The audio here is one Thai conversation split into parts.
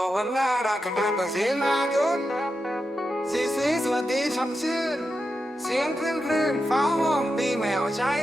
ก็วันน่ารักกันเป็นเสียงนายุนสีสีสวัสดีช่ำชื่น เสียงคลื่นคลื่นฟ้าห้องตีแมวใช้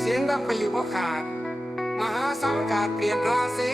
เสียงดังไปอยู่พวกขาด มหาสังกาศเปลี่ยนราศี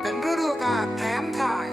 เป็นฤดูกาลแถมถ่าย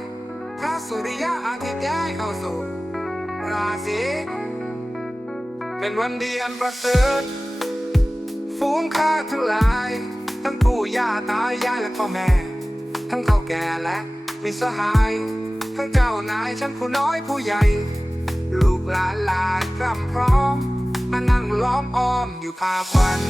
พระสุริยะอาทิตย์ย้ายเข้าสู่ ราศีเป็นวันดีอันประเสริฐฝูงข้าทั้งหลาย ทั้งปู่ย่าตายายและพ่อแม่ ทั้งเฒ่าแก่และ มิสหายทั้งเจ้านายชั้นผู้น้อยผู้ใหญ่ ลูกหลานหลานกำพร้อม มานั่งล้อมอ้อมอยู่ภาพวัน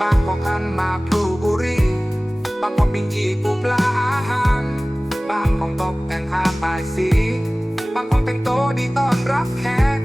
บางของอันมาพลูบุรีบางของปิงกีปูปลาอาหารบางของตกแต่งผ้าปลายสี บางของแต่งโตดีต้อนรับแขก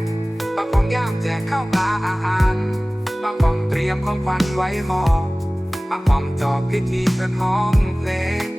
บางของย่างแจกข้าวปลาอาหารบางของเตรียมของขวัญไว้หมอบางของจอบพิธีเป็นห้องเพลง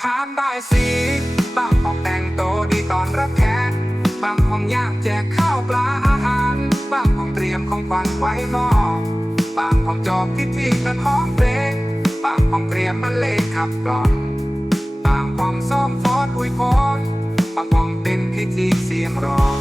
พานบายสีบางของแต่งโตดีตอนรับแขกบางของย่างแจกข้าวปลาอาหาร บางของเตรียมของขวัญไว้หมอบบางของจอบพิธีเป็นห้องเพลงบางของเตรียมบรรเลงขับกล่อมบางความซ้อมฟอดอวยพรบางความเป็นพิธีเสียงร้อง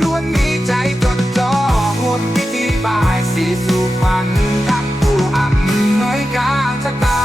ล้วนมีใจจดจ่อมวลพิธีบายสีสู่ขวัญทั้งผู้อำนวยการชะตา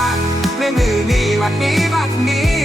ในมือนี้ วันนี้บัดนี้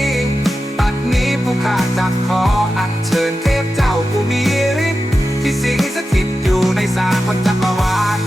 บัดนี้ผู้ข้าจักขออัญเชิญเทพเจ้าผู้มีฤทธิ์ที่สิงสถิตอยู่ในสาคนจักรวาล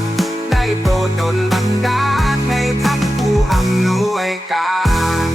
ได้โปรดดลบันดาลในท่านผู้อำนวยการ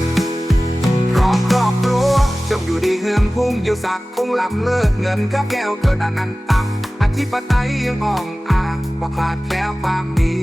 พร้อมครอบครัวจงอยู่ดีเฮือมพุ่งอยู่สักคงลำเลิศเงินกับแก้วเกิดอนันตังอธิปไตยยังมองอาว่าขาดแคล้วความดี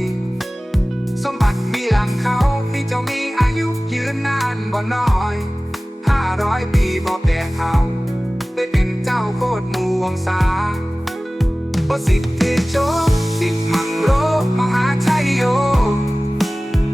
สมบัติมีหลังเขาที่เจ้ามี นนานบ่น้อยห้าร้อยปีบ่แก่เขาได้เป็นเจ้าโคตรมูวงศาประสิทธิโชคสิทธิมังโลมหาชัยโย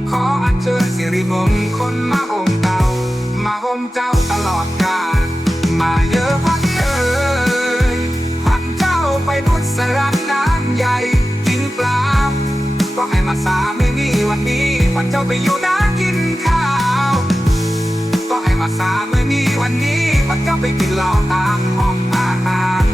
ขออัญเชิญสิริมงคลมาองค์เก่ามาห่มเจ้าตลอดกาลมาเยอะพันเอ่ยพันเจ้าไปพุทธสรันน้ำใหญ่กินปลาก็ให้มาสาไม่มีวันนี้วันเจ้าไปอยู่นากินข้าวก็ให้มา สาไม่มีวันนี้วันเจ้าไปกินเหล้าตามห้องอาหาร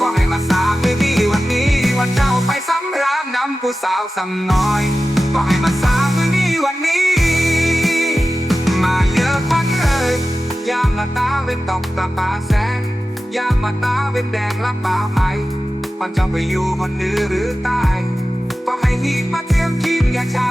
ก็ให้มาสาไม่มีวันนี้วันเจ้าไปสำราญนำผู้สาวสำน้อย ก็ให้มาสาไม่มีวันนี้ มาเยอะควันเอ่ยยามละตาเว้นตอกตาปาแสงยามมาตาเว้นแดงละป่าไม้มันจะไปอยู่บนเหนือหรือใต้ก็ให้รีมาเตรียมทีมอย่าช้า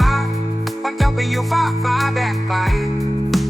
มันจะไปอยู่ฟ้าฟ้าแดนไกล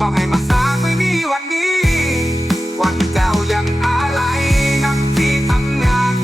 ก็ให้มาสาไม่มี วันนี้ วันเจ้ายังอะไรนั่งที่ทำงาน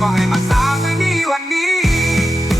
ก็ให้มาสาไม่มีวันนี้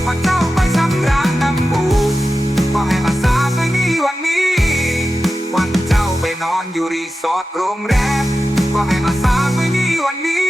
วันเจ้าไปสำราญน้ำบูก็ให้มาสาไม่มีวันนี้ วันเจ้าไปนอนอยู่รีสอร์ทโรงแรมก็ให้มาสาไม่มีวันนี้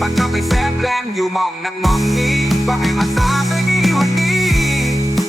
วันเจ้าไปแซมแลนอยู่มองนั่งมองนี้ก็ให้มาสาไม่มีวันนี้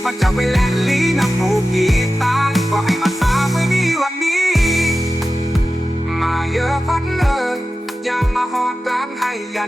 วันเจ้าไปแลนลีน้ำผูกีตา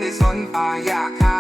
ได้สนป่าอยาคา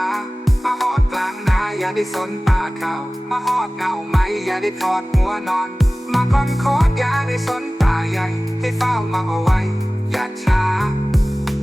มาหอดกลางนาอย่าได้สนป่าเขามาหอดเงาไหมอย่าได้ทอดหัวนอน มาก่อนโคดอย่าได้สนป่าใหญ่ให้เฝ้ามาเอาไว้ อย่าช้า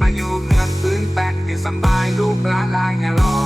มาอยู่เมืองพื้นแปดอยู่สบายลูกหลานลายอย่ารอ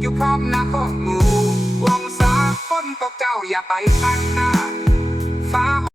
อยู่พร้อมหน้าข้อมูวงสาฝนตกเจ้าอย่าไปข้างหน้า